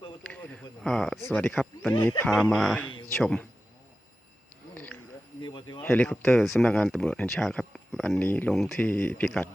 สวัสดีครับ วันนี้พามาชม เฮลิคอปเตอร์สำนักงานตำรวจแห่งชาติครับ วันนี้ลงที่พิกัด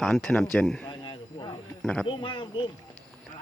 ฐานธนำเจนนะครับ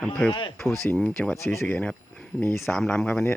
อำเภอภูสิงห์จังหวัดศรีสะเกษนะครับ มีสามลำครับวันนี้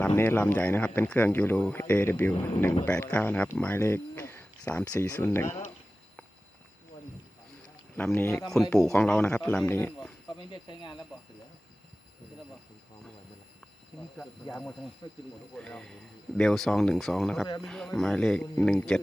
ลำนี้ลำใหญ่นะครับ เป็นเครื่องยูโร AW 189 นะครับ หมายเลข 3401 ลำนี้คุณปู่ของเรานะครับลำนี้เขาไม่เรียกใช้งานแล้วบอกเสือแล้วบอกยางหมดทั้งเบลซองหนึ่งสองนะครับหมายเลขหนึ่งเจ็ด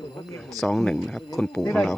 สองหนึ่งนะครับ คุณปู่ของเรา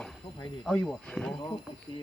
เอาอยู่เอานี่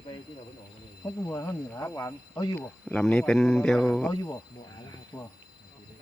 เขาตำรวจเขาหนีแล้วหวานเอยู่ลำนี้เป็นเบล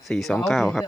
สี่สองเก้าครับ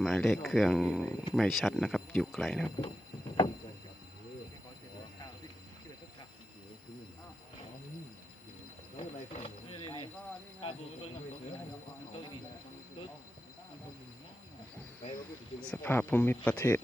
หมายเลขเครื่องไม่ชัดนะครับ อยู่ไกลนะครับ สภาพภูมิประเทศ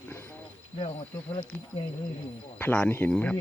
เดี๋ยวจบภารกิจใหญ่เลยนี่พลานหินครับ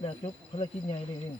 เดี๋ยวจบภารกิจใหญ่เลยนี่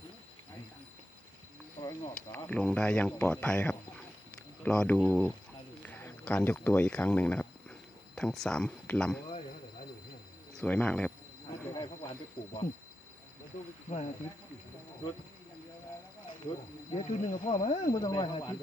ลงได้อย่างปลอดภัยครับ รอดูการยกตัวอีกครั้งหนึ่งนะครับ ทั้งสามลำสวยมากเลยครับ ว่าอาทิตย์เดี๋ยวชุดหนึ่งกับพ่อมั้งไม่ต้องว่าอาทิตย์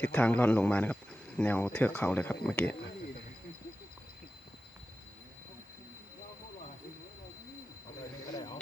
ทิศทางล่อนลงมานะครับ แนวเทือกเขาเลยครับเมื่อกี้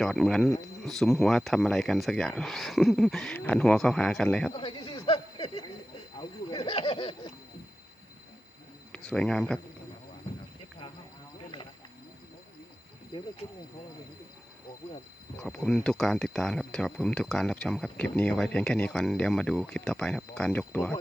จอดเหมือนสุมหัวทำอะไรกันสักอย่าง หันหัวเข้าหากันเลยครับ สวยงามครับ ขอบคุณทุกการติดตามครับขอบคุณทุกการรับชมครับ คลิปนี้เอาไว้เพียงแค่นี้ก่อน เดี๋ยวมาดูคลิปต่อไปครับ การยกตัวครับ